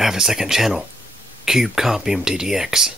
I have a second channel, CubeComp MTDX.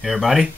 Hey everybody,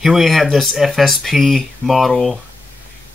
here we have this FSP model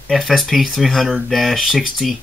FSP 300-60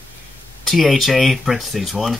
THA parentheses 1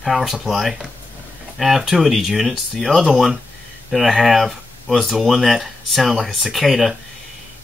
power supply. I have two of these units. The other one that I have was the one that sounded like a cicada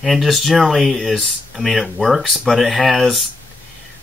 and just generally is, I mean it works, but it has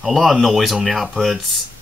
a lot of noise on the outputs.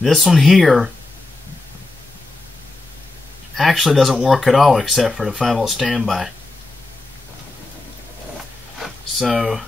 This one here actually doesn't work at all except for the 5 volt standby. So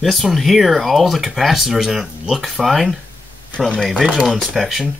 this one here, all the capacitors in it look fine from a visual inspection.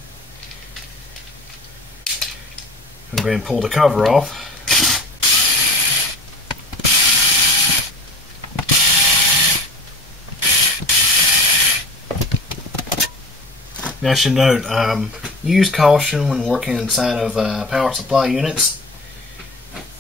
I'm going to pull the cover off. Now, I should note, um, use caution when working inside of uh, power supply units.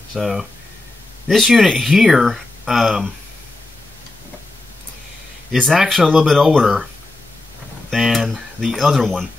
So, this unit here um, is actually a little bit older than the other one.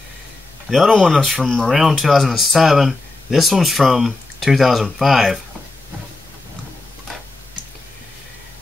The other one was from around 2007. This one's from 2005.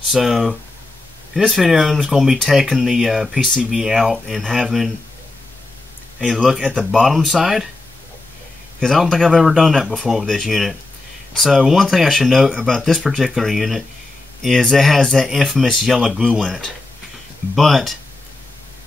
So, in this video, I'm just going to be taking the uh, PCB out and having a look at the bottom side because I don't think I've ever done that before with this unit. So one thing I should note about this particular unit is it has that infamous yellow glue in it. But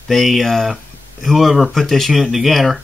they, uh, whoever put this unit together,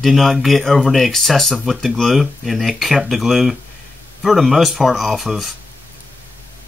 did not get overly excessive with the glue, and they kept the glue for the most part off of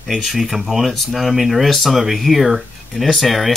HV components. Now, I mean, there is some over here in this area,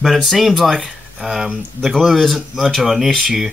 but it seems like um, the glue isn't much of an issue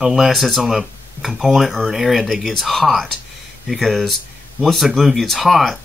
unless it's on a component or an area that gets hot because once the glue gets hot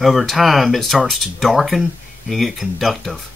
over time it starts to darken and get conductive.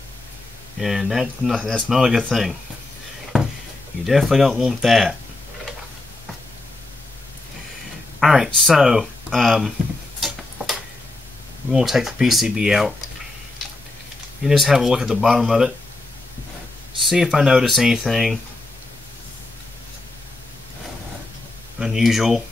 And that's not, that's not a good thing. You definitely don't want that. Alright so um, we're going to take the PCB out. And just have a look at the bottom of it see if I notice anything unusual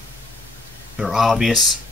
or obvious.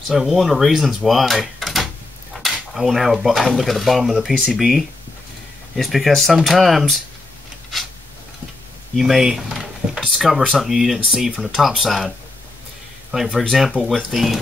So one of the reasons why I want to have a, have a look at the bottom of the PCB is because sometimes you may discover something you didn't see from the top side. Like for example with the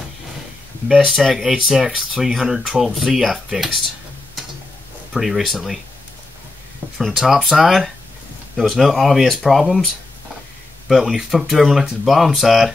Bestec HX312Z I fixed pretty recently. From the top side, there was no obvious problems, but when you flipped over and looked at the bottom side,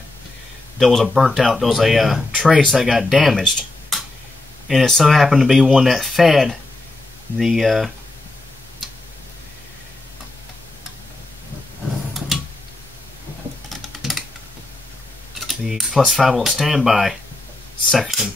there was a burnt out, there was a uh, trace that got damaged and it so happened to be one that fed the uh, the plus 5 volt standby section.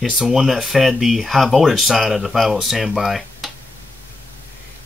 It's the one that fed the high voltage side of the 5 volt standby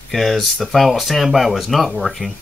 because the 5 volt standby was not working.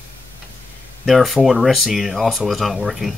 Therefore, the rest of the unit also was not working.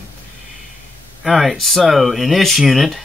Alright, so in this unit,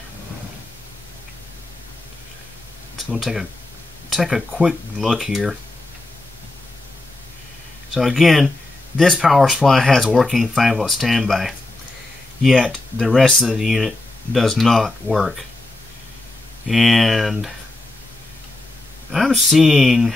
We'll take a take a quick look here. So again, this power supply has working 5 volt standby, yet the rest of the unit does not work. And I'm seeing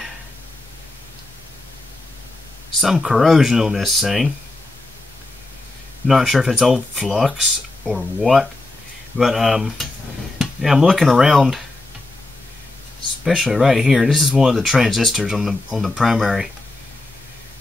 some corrosion on this thing. Not sure if it's old flux or what, but um, yeah, I'm looking around especially right here. This is one of the transistors on the on the primary.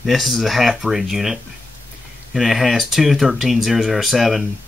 This is a half bridge unit, and it has two 13007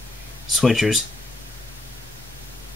switchers.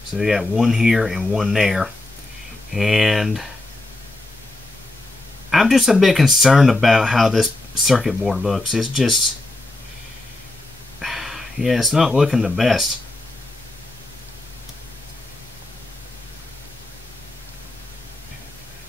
So we got one here and one there, and I'm just a bit concerned about how this circuit board looks. It's just yeah, it's not looking the best.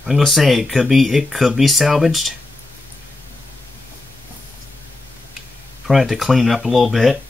I'm gonna say it could be it could be salvaged. Probably have to clean it up a little bit.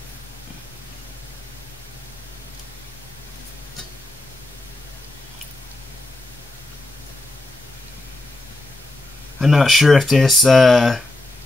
I'm not sure if this uh,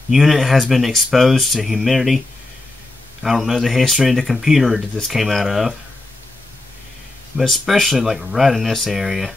unit has been exposed to humidity. I don't know the history of the computer that this came out of. But especially like right in this area.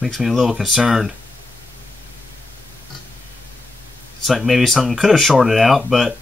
Makes me a little concerned. It's like maybe something could have shorted out, but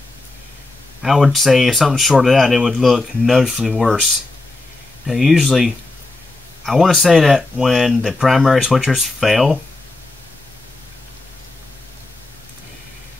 I would say if something shorted out, it would look noticeably worse. Now, usually, I want to say that when the primary switchers fail,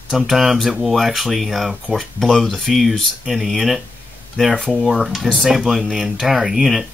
sometimes it will actually, uh, of course, blow the fuse in the unit, therefore disabling the entire unit.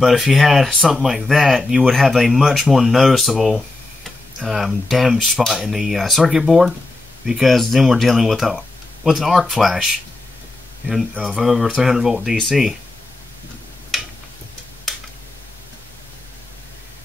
But if you had something like that, you would have a much more noticeable um, damage spot in the uh, circuit board because then we're dealing with a with an arc flash of over 300 volt DC.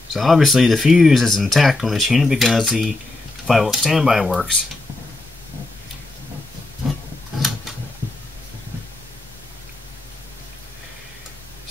So obviously the fuse is intact on this unit because the 5 volt standby works.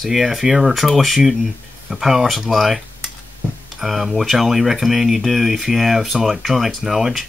So yeah, if you're ever troubleshooting a power supply, um, which I only recommend you do if you have some electronics knowledge,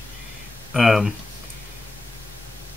um,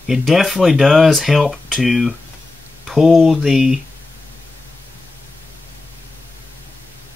it definitely does help to pull the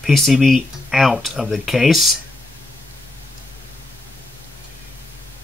PCB out of the case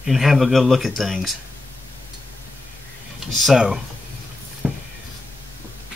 and have a good look at things. So,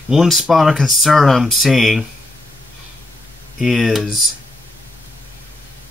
one spot of concern I'm seeing is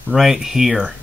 right here.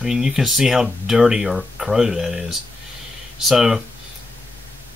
I mean, you can see how dirty or corroded that is. So,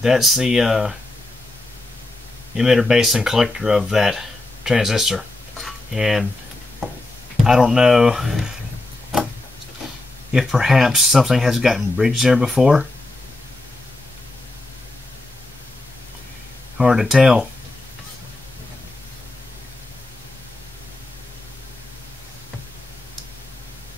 that's the uh, emitter base and collector of that transistor. And I don't know if perhaps something has gotten bridged there before. Hard to tell.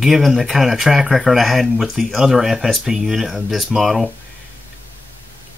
given the kind of track record I had with the other FSP unit of this model,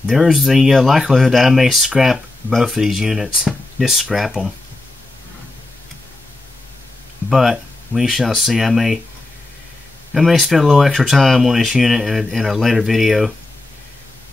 there's the uh, likelihood that I may scrap both of these units. Just scrap them. But we shall see. I may I may spend a little extra time on this unit in a, in a later video.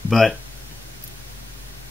But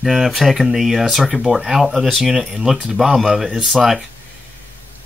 now I've taken the uh, circuit board out of this unit and looked at the bottom of it, it's like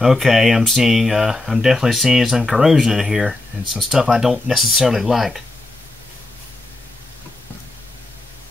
okay, I'm seeing, uh, I'm definitely seeing some corrosion in here and some stuff I don't necessarily like.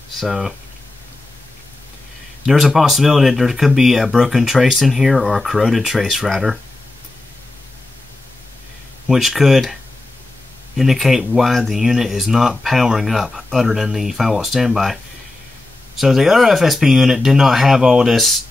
So, there's a possibility there could be a broken trace in here or a corroded trace rather, which could indicate why the unit is not powering up other than the 5 volt standby. So the other FSP unit did not have all this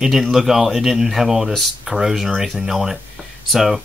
it didn't look all it didn't have all this corrosion or anything on it. So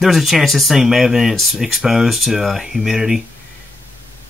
there's a chance this thing may have been exposed to uh, humidity.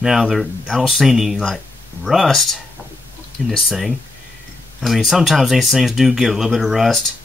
Now there, I don't see any like rust in this thing. I mean, sometimes these things do get a little bit of rust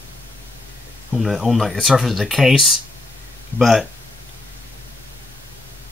on the on like the surface of the case, but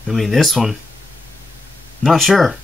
I mean this one, not sure.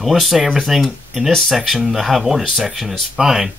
I want to say everything in this section, the high voltage section, is fine.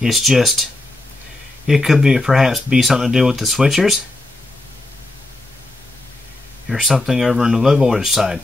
It's just, it could be perhaps be something to do with the switchers. Or something over on the low voltage side.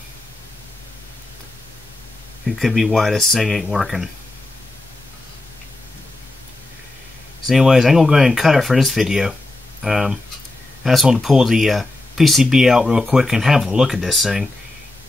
It could be why this thing ain't working. So anyways, I'm going to go ahead and cut it for this video. Um, I just want to pull the uh, PCB out real quick and have a look at this thing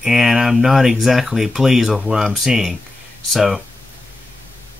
and I'm not exactly pleased with what I'm seeing. So,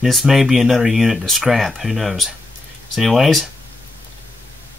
this may be another unit to scrap, who knows. So anyways,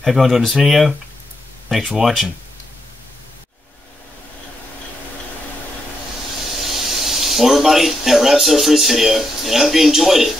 hope you enjoyed this video. Thanks for watching. Well, everybody, that wraps up for this video, and I hope you enjoyed it.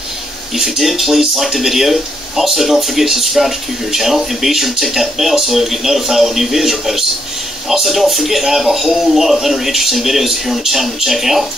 If you did, please like the video. Also, don't forget to subscribe to your channel, and be sure to tick that bell so you'll get notified when new videos are posted. Also, don't forget, I have a whole lot of other interesting videos here on the channel to check out.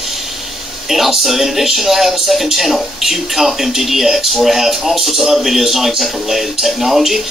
And also, in addition, I have a second channel, CubeComp MTDX, where I have all sorts of other videos not exactly related to technology.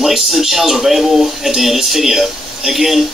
Links to the channels are available at the end of this video. Again,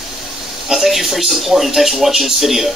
I thank you for your support and thanks for watching this video.